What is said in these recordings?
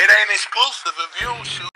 It ain't EXQLUSIVE if you don't shoot.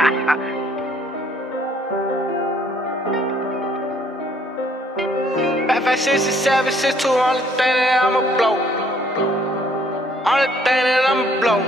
Six, six, seven, six, two. Only thing that I'ma blow. Only thing that I'ma blow.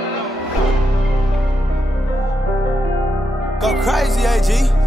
Go crazy, AG.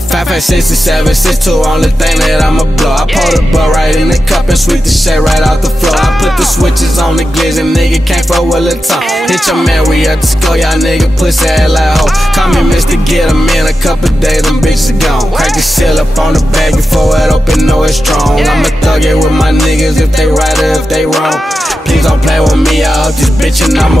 Five, five, six, six, seven, six, two. Only thing that I'ma blow. I pour the butt right in the cup and sweep the shit right out the floor. I put the switches on the glizz and nigga can't fuck with a tongue. Hit your man, we at the skull, y'all nigga pussy ass like hoe. Call me Mr. Get 'em in a couple days, them bitches gone. Crack the seal up on the bag before it open, know it's strong. I'ma thug it with my niggas if they right or if they wrong. Please don't play with me, I hope this bitch and I'ma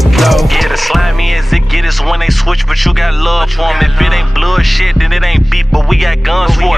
blow. Yeah, the slimy as it get is when they switch, but you got love for 'em. If it ain't blood shit, then it ain't beef,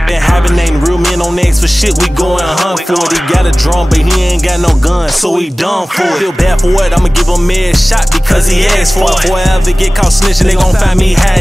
Been hibernating real men on X for shit, we going hunt for it. He got a drum, but he ain't got no gun, so he done for it. Feel bad for what? I'ma give him a shot because he asked for it. Boy, I ever get caught snitching, they gon' find me hiding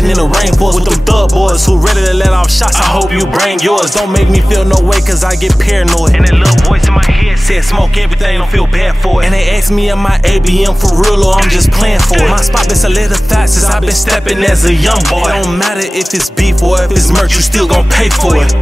you bring yours. Don't make me feel no way, cause I get paranoid. And that little voice in my head said, smoke everything, don't feel bad for it. And they ask me, am I ABM for real or I'm just playing for it? My spot been solidified since I've been stepping as a young boy. It don't matter if it's beef or if it's merch, you still gon' pay for it.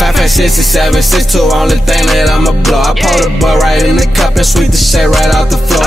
Five, five, six, six, seven, six, two. Only thing that I'ma blow. I pour the butt right in the cup and sweep the shit right out the floor.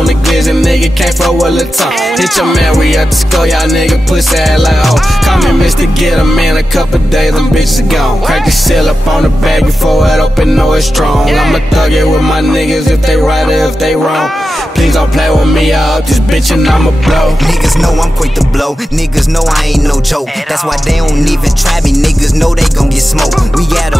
On the glizz and nigga can't with a tongue. Hit your man, we at the skull, y'all nigga pussy ass like hoe. Call me Mr. Get a man, a couple days, them bitches gone. Crack the seal up on the bag before it open, know it's strong. I'ma thug it with my niggas if they right or if they wrong. Please don't play with me, I hope this bitch and I'ma blow. Niggas know I'm quick to blow. Niggas know I ain't no joke. That's why they don't even try me. Niggas know they gon' get smoked. We got OG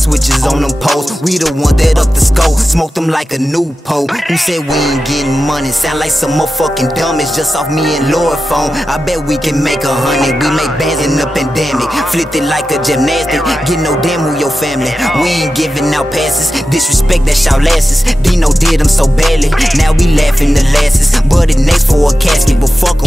switches on them poles. We the one that up the scope. Smoke them like a new pole. Who said we ain't getting money? Sound like some motherfucking dummies just off me and Lord phone. I bet we can make a hundred. We make bands in the pandemic. Flipped it like a gymnastic. Get no damn who your family. We ain't giving out passes. Disrespect that lasses. Dino did them so badly. Now we laughing the lasses. But it next for a casket. But fuck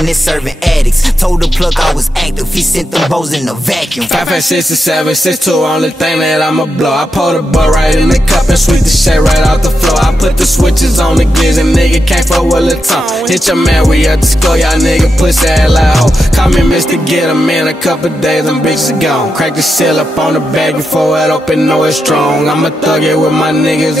and serving addicts. Told the plug I was active. He sent them bows in a vacuum. Five, five, six, six, seven, six, two. Only thing that I'ma blow. I pour the butt right in the cup and sweep the shit right off the floor. I put the switches on the glizz and nigga can't fuck with a tongue. Hit your man, we at the skull, y'all nigga ass like hoe. Call me Mr. Get 'em in a couple days, them bitches gone. Crack the seal up on the bag before it open, know it's strong. I'ma thug it with my niggas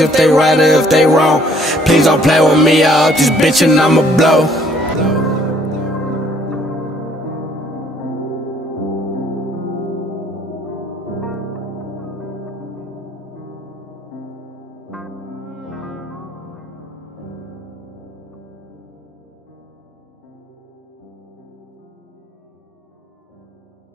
if they right or if they wrong. Please don't play with me, I hope this bitch and I'ma blow.